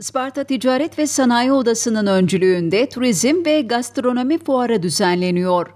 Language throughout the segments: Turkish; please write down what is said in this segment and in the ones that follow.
Isparta Ticaret ve Sanayi Odası'nın öncülüğünde turizm ve gastronomi fuarı düzenleniyor.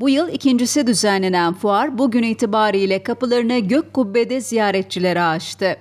Bu yıl ikincisi düzenlenen fuar bugün itibariyle kapılarını gök kubbede ziyaretçilere açtı.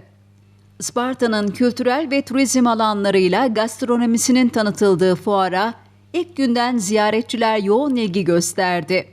Isparta'nın kültürel ve turizm alanlarıyla gastronomisinin tanıtıldığı fuara ilk günden ziyaretçiler yoğun ilgi gösterdi.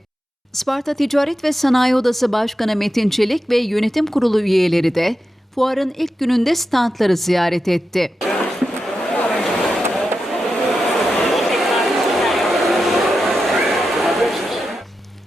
Isparta Ticaret ve Sanayi Odası Başkanı Metin Çelik ve yönetim kurulu üyeleri de fuarın ilk gününde standları ziyaret etti.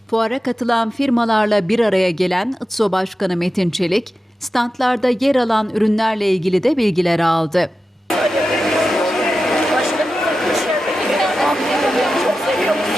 Fuara katılan firmalarla bir araya gelen ITSO Başkanı Metin Çelik, standlarda yer alan ürünlerle ilgili de bilgiler aldı.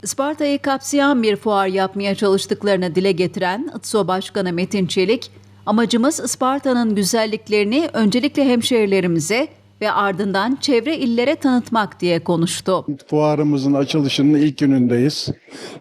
Isparta'yı kapsayan bir fuar yapmaya çalıştıklarını dile getiren ITSO Başkanı Metin Çelik, amacımız Isparta'nın güzelliklerini öncelikle hemşehrilerimize ve ardından çevre illere tanıtmak diye konuştu. Fuarımızın açılışının ilk günündeyiz.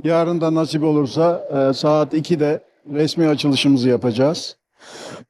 Yarın da nasip olursa e, saat 2'de resmi açılışımızı yapacağız.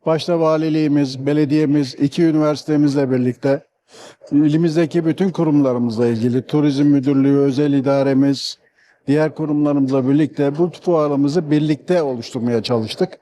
Başta valiliğimiz, belediyemiz, iki üniversitemizle birlikte ilimizdeki bütün kurumlarımızla ilgili turizm müdürlüğü, özel idaremiz, diğer kurumlarımızla birlikte bu fuarımızı birlikte oluşturmaya çalıştık.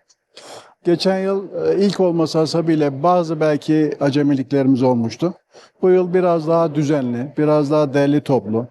Geçen yıl e, ilk olması hasebiyle bazı belki acemiliklerimiz olmuştu. Bu yıl biraz daha düzenli, biraz daha derli toplu,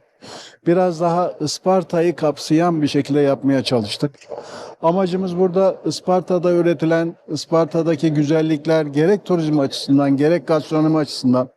biraz daha Isparta'yı kapsayan bir şekilde yapmaya çalıştık. Amacımız burada Isparta'da üretilen, Isparta'daki güzellikler gerek turizm açısından gerek gastronomi açısından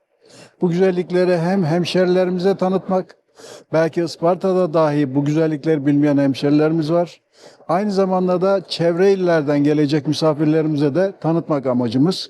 bu güzellikleri hem hemşerilerimize tanıtmak, belki Isparta'da dahi bu güzellikleri bilmeyen hemşerilerimiz var. Aynı zamanda da çevre illerden gelecek misafirlerimize de tanıtmak amacımız.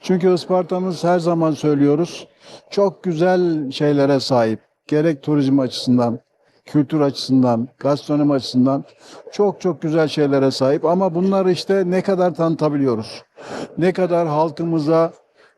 Çünkü Isparta'mız her zaman söylüyoruz çok güzel şeylere sahip. Gerek turizm açısından, kültür açısından, gastronomi açısından çok çok güzel şeylere sahip. Ama bunları işte ne kadar tanıtabiliyoruz? Ne kadar halkımıza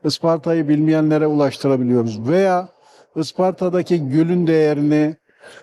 Isparta'yı bilmeyenlere ulaştırabiliyoruz? Veya Isparta'daki gülün değerini,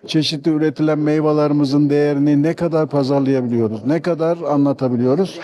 çeşitli üretilen meyvelerimizin değerini ne kadar pazarlayabiliyoruz, ne kadar anlatabiliyoruz.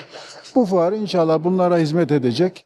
Bu fuar inşallah bunlara hizmet edecek.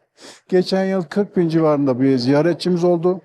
Geçen yıl 40 bin civarında bir ziyaretçimiz oldu.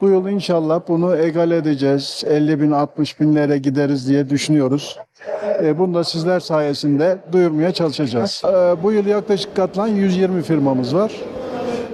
Bu yıl inşallah bunu egal edeceğiz. 50 bin, 60 binlere gideriz diye düşünüyoruz. E, bunu da sizler sayesinde duyurmaya çalışacağız. E, bu yıl yaklaşık katılan 120 firmamız var.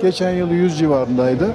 Geçen yıl 100 civarındaydı.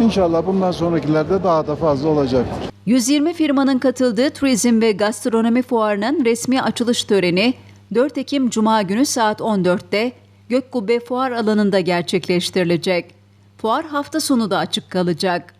İnşallah bundan sonrakilerde daha da fazla olacaktır. 120 firmanın katıldığı Turizm ve Gastronomi Fuarı'nın resmi açılış töreni 4 Ekim Cuma günü saat 14'te Gökkubbe Fuar alanında gerçekleştirilecek. Fuar hafta sonu da açık kalacak.